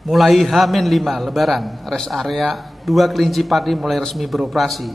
Mulai H-5 Lebaran, rest area 2 Kelinci Pati mulai resmi beroperasi.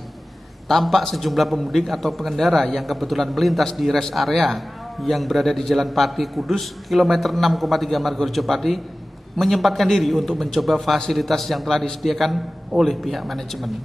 Tampak sejumlah pemudik atau pengendara yang kebetulan melintas di rest area yang berada di Jalan Pati Kudus, kilometer 6,3 Margorejo Pati, menyempatkan diri untuk mencoba fasilitas yang telah disediakan oleh pihak manajemen.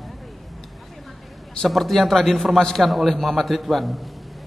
Seperti yang telah diinformasikan oleh Muhammad Ridwan,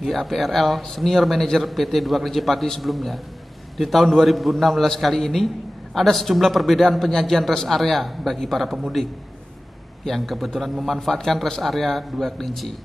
GAPRL Senior Manager PT 2 Kelinci Pati sebelumnya. Di tahun 2016 kali ini, ada sejumlah perbedaan penyajian rest area bagi para pemudik yang kebetulan memanfaatkan rest area dua kelinci.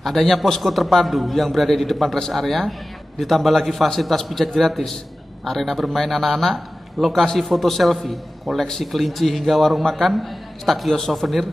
Adanya posko terpadu yang berada di depan rest area, ditambah lagi fasilitas pijat gratis, arena bermain anak-anak, lokasi foto selfie, koleksi kelinci hingga warung makan, stakio souvenir,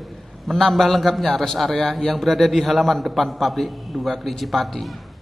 menambah lengkapnya rest area yang berada di halaman depan pabrik dua kelinci pati.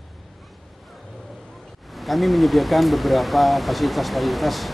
Kami menyediakan beberapa fasilitas-fasilitas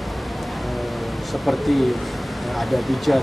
seperti eh, ada pijat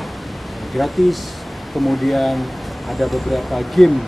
gratis, kemudian ada beberapa game,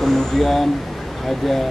kemudian ada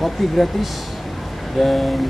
kopi gratis dan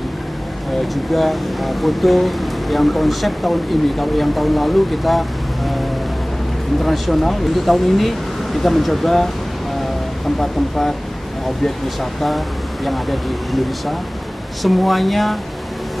juga foto yang konsep tahun ini. Kalau yang tahun lalu kita internasional, untuk tahun ini kita mencoba tempat-tempat objek wisata yang ada di Indonesia. Semuanya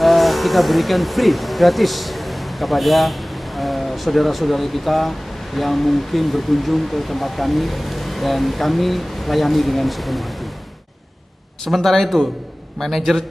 uh, kita berikan free gratis kepada uh, saudara-saudara kita yang mungkin berkunjung ke tempat kami dan kami layani dengan sepenuh hati. Sementara itu, manajer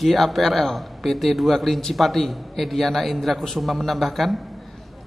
GAPRL PT 2 Kelinci Pati, Ediana Indra Kusuma menambahkan,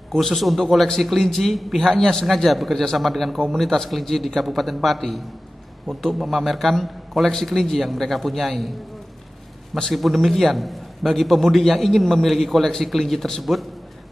khusus untuk koleksi kelinci, pihaknya sengaja bekerja sama dengan komunitas kelinci di Kabupaten Pati untuk memamerkan koleksi kelinci yang mereka punyai. Meskipun demikian, bagi pemudik yang ingin memiliki koleksi kelinci tersebut,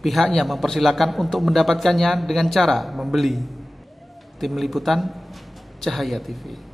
pihaknya mempersilahkan untuk mendapatkannya dengan cara membeli. Tim Liputan Cahaya TV